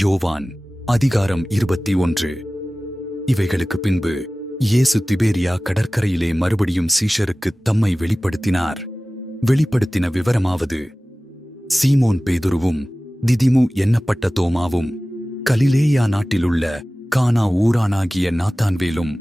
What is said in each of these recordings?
யோவான் அதிகாரம் இருபத்தி ஒன்று. இவைகளுக்கு பின்பு இயேசு திபேரியா கடற்கரையிலே மறுபடியும் சீஷருக்கு தம்மை வெளிப்படுத்தினார். வெளிப்படுத்தின விவரமாவது சீமோன் பேதுருவும் திதிமு எண்ணப்பட்ட தோமாவும் கலிலேயா நாட்டிலுள்ள கானா ஊரானாகிய நாத்தான்வேலும்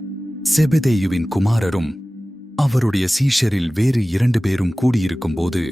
செபதேயுவின் குமாரரும் அவருடைய சீஷரில் வேறு இரண்டு பேரும் கூடியிருக்கும்போது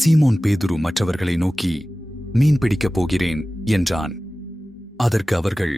சீமோன் பேதுரு மற்றவர்களை நோக்கி மீன் பிடிக்கப் போகிறேன் என்றான். அதற்கு அவர்கள்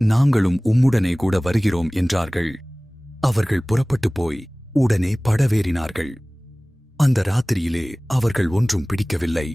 நாங்களும் உம்முடனே கூட வருகிறோம் என்றார்கள். அவர்கள் புறப்பட்டு போய் உடனே படவேறினார்கள். அந்த ராத்திரியிலே அவர்கள் ஒன்றும் பிடிக்கவில்லை.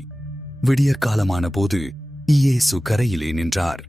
விடியற்காலமான போது இயேசு கரையிலே நின்றார்.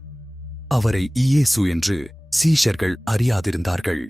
அவரை இயேசு என்று சீஷர்கள் அறியாதிருந்தார்கள்.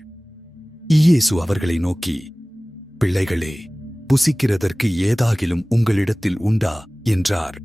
இயேசு அவர்களை நோக்கி பிள்ளைகளே புசிக்கிறதற்கு ஏதாகிலும் உங்களிடத்தில் உண்டா? என்றார்.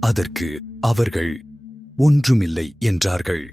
அதற்கு அவர்கள் ஒன்றுமில்லை என்றார்கள்.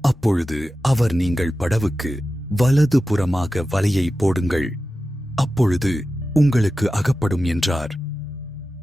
அப்பொழுது அவர் நீங்கள் படவுக்கு வலது புறமாக வலையை போடுங்கள். அப்பொழுது உங்களுக்கு அகப்படும் என்றார்.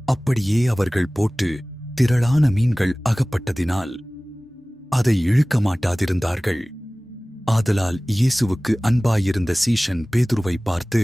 அப்படியே அவர்கள் போட்டு திரளான மீன்கள் அகப்பட்டதினால் அதை இழுக்க மாட்டாதிருந்தார்கள். ஆதலால் இயேசுவுக்கு அன்பாயிருந்த சீஷன் பேதுருவை பார்த்து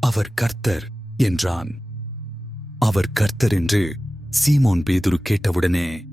அவர் கர்த்தர் என்றான். அவர் கர்த்தர் என்று சீமோன் பேதுரு கேட்டவுடனே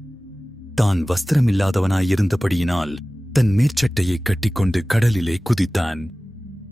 தான் வஸ்திரமில்லாதவனாயிருந்தபடியினால் தன் மேற்சட்டையை கட்டிக்கொண்டு கடலிலே குதித்தான்.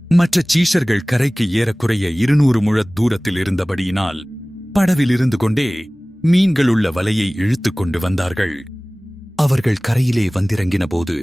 மற்ற சீஷர்கள் கரைக்கு ஏறக்குறைய இருநூறு முழ தூரத்தில் இருந்தபடியினால் படவில் இருந்து கொண்டே மீன்களுள்ள வலையை இழுத்துக் கொண்டு வந்தார்கள். அவர்கள் கரையிலே வந்திறங்கின போது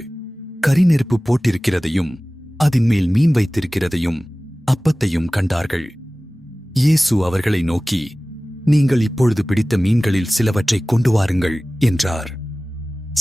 கரிநெருப்பு போட்டிருக்கிறதையும் அதன் மேல் மீன் வைத்திருக்கிறதையும் அப்பத்தையும் கண்டார்கள். இயேசு அவர்களை நோக்கி நீங்கள் இப்பொழுது பிடித்த மீன்களில் சிலவற்றை கொண்டு வாருங்கள் என்றார்.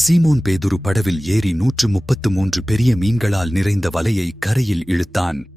சீமோன் பேதுரு படவில் ஏறி நூற்று முப்பத்து மூன்று பெரிய மீன்களால் நிறைந்த வலையை கரையில் இழுத்தான்.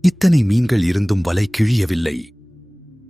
இத்தனை மீன்கள் இருந்தும் வலை கிழியவில்லை.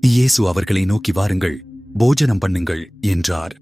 இயேசு அவர்களை நோக்கி வாருங்கள் போஜனம் பண்ணுங்கள் என்றார்.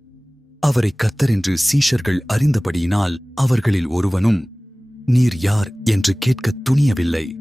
அவரை கத்தர் என்று சீஷர்கள் அறிந்தபடியினால் அவர்களில் ஒருவனும் நீர் யார்? என்று கேட்கத் துணியவில்லை.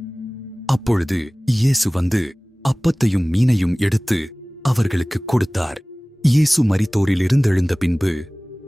அப்பொழுது இயேசு வந்து அப்பத்தையும் மீனையும் எடுத்து அவர்களுக்கு கொடுத்தார். இயேசு மரித்தோரில் இருந்தெழுந்த பின்பு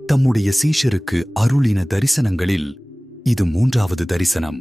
தம்முடைய சீஷருக்கு அருளின தரிசனங்களில் இது மூன்றாவது தரிசனம்.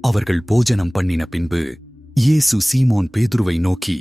அவர்கள் போஜனம் பண்ணின பின்பு இயேசு சீமோன் பேதுருவை நோக்கி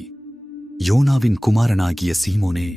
யோனாவின் குமாரனாகிய சீமோனே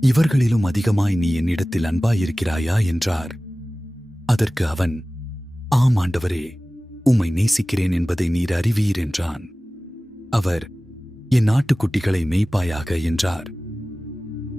இவர்களிலும் அதிகமாய் நீ என்னிடத்தில் அன்பாயிருக்கிறாயா? என்றார். அதற்கு அவன் ஆம் ஆண்டவரே உம்மை நேசிக்கிறேன் என்பதை நீர் அறிவீர் என்றான். அவர் என் நாட்டுக்குட்டிகளை மேய்ப்பாயாக என்றார்.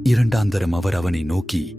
இரண்டாந்தரம் அவர் அவனை நோக்கி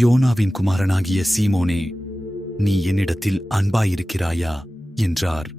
யோனாவின் குமாரனாகிய சீமோனே நீ என்னிடத்தில் அன்பாயிருக்கிறாயா? என்றார்.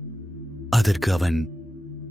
அதற்கு அவன்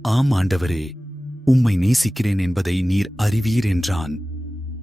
ஆம் ஆண்டவரே உம்மை நேசிக்கிறேன் என்பதை நீர் அறிவீர் என்றான்.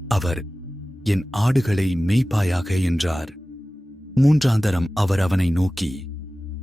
அவர் என் ஆடுகளை மேய்ப்பாயாக என்றார். மூன்றாந்தரம் அவர் அவனை நோக்கி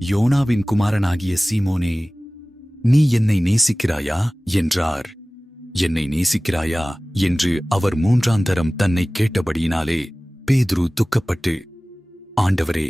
யோனாவின் குமாரனாகிய சீமோனே நீ என்னை நேசிக்கிறாயா? என்றார். என்னை நேசிக்கிறாயா? என்று அவர் மூன்றாந்தரம் தன்னை கேட்டபடியினாலே பேதுரு துக்கப்பட்டு ஆண்டவரே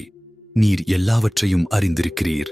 நீர் எல்லாவற்றையும் அறிந்திருக்கிறீர்.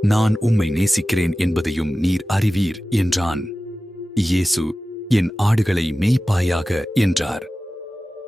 நான் உம்மை நேசிக்கிறேன் என்பதையும் நீர் அறிவீர் என்றான். இயேசு என் ஆடுகளை மேய்ப்பாயாக என்றார்.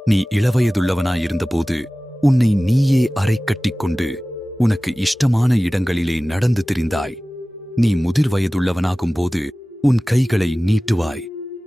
நீ இளவயதுள்ளவனாயிருந்தபோது உன்னை நீயே அறை கட்டிக்கொண்டு உனக்கு இஷ்டமான இடங்களிலே நடந்து திரிந்தாய். நீ முதிர் வயதுள்ளவனாகும்போது உன் கைகளை நீட்டுவாய்.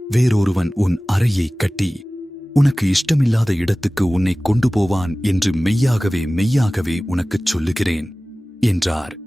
வேறொருவன் உன் அறையை கட்டி உனக்கு இஷ்டமில்லாத இடத்துக்கு உன்னை கொண்டு போவான் என்று மெய்யாகவே மெய்யாகவே உனக்குச் சொல்லுகிறேன் என்றார்.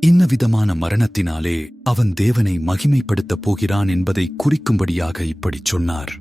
இன்னவிதமான மரணத்தினாலே அவன் தேவனை மகிமைப்படுத்தப் போகிறான் என்பதை குறிக்கும்படியாக இப்படிச் சொன்னார்.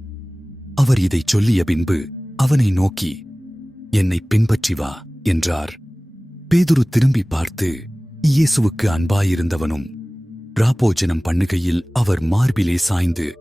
அவர் இதைச் சொல்லிய பின்பு அவனை நோக்கி என்னை பின்பற்றி வா என்றார். பேதுரு திரும்பி பார்த்து இயேசுவுக்கு அன்பாயிருந்தவனும் ராபோஜனம் பண்ணுகையில் அவர் மார்பிலே சாய்ந்து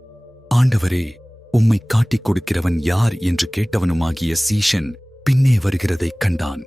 ஆண்டவரே உம்மை காட்டிக் கொடுக்கிறவன் யார் என்று கேட்டவனுமாகிய சீஷன் பின்னே வருகிறதைக் கண்டான்.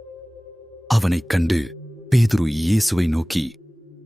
அவனைக் கண்டு பேதுரு இயேசுவை நோக்கி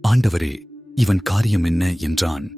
ஆண்டவரே இவன் காரியம் என்ன? என்றான்.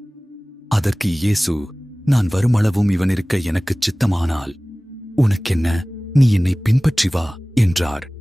அதற்கு இயேசு நான் வருமளவும் இவன் இருக்க எனக்குச் சித்தமானால் உனக்கென்ன? நீ என்னை பின்பற்றி வா என்றார்.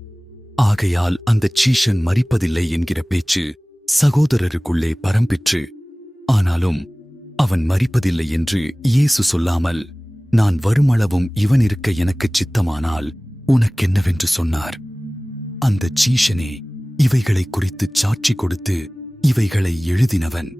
ஆகையால் அந்த சீஷன் மறிப்பதில்லை என்கிற பேச்சு சகோதரருக்குள்ளே பரம்பிற்று ஆனாலும் அவன் மறிப்பதில்லை என்று இயேசு சொல்லாமல் நான் வருமளவும் இவன் இருக்க எனக்குச் சித்தமானால் உனக்கென்னவென்று சொன்னார். அந்த சீஷனே இவைகளை குறித்து சாட்சி கொடுத்து இவைகளை எழுதினவன்.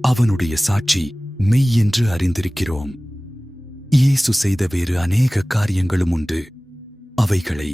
அவனுடைய சாட்சி மெய் என்று அறிந்திருக்கிறோம். இயேசு செய்த வேறு அநேக காரியங்களும் உண்டு. அவைகளை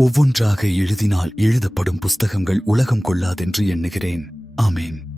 ஒவ்வொன்றாக எழுதினால் எழுதப்படும் புஸ்தகங்கள் உலகம் கொள்ளாதென்று எண்ணுகிறேன். ஆமேன்.